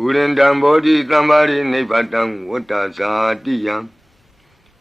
ဝုရင်တံဘောဓိသမ္ပါရိနိဗ္ဗတံဝတ္တဇာတိယံ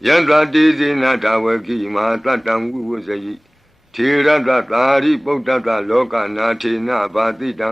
ယန္တတိဇေနတာဝကိမဟာတတံဝိဝဇယိထေရတသာရိပုတ္တတလောကနာထေနဘာတိတံ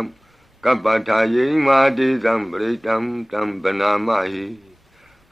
ကပ္ပထာယိမာတိသံပရိတံတံပနာမဟိ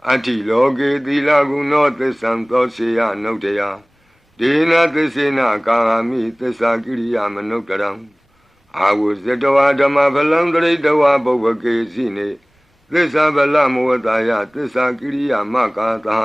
အတ္တိလောကေသီလဂုဏောသစ္ဆံသောစေယနုတ္တယဒေနသစ္စေနကာမိသစ္စာကိရိယာမနုတ္တရံ အာဝဇတဝါဓမ္မဖလံတရိတဝါပုဗ္ဗကေစီနေသစ္စာဗလမောတာယသစ္စာကိရိယာမကာသံ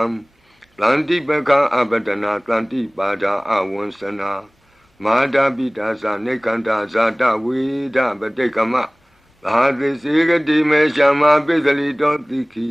တန္တိပကံအပဒနာတန္တိပါဒာအဝန္စနာမာတာပိတာသနေကန္တာဇာတဝေဒပတိကမသာသစေကတိမေရှမပိစလိတောတိခိ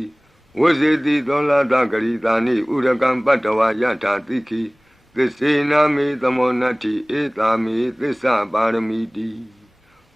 ဝဇေတိသောလာတဂရိတာနိဥရကံပတ္တဝယထာတိခိသစ္စေနာမေသမောနတ္တိဧတာမေသစ္စာပါရမီတိ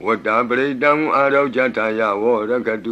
ဝတ္တပရိတံအာရောကြထာယဝရကတု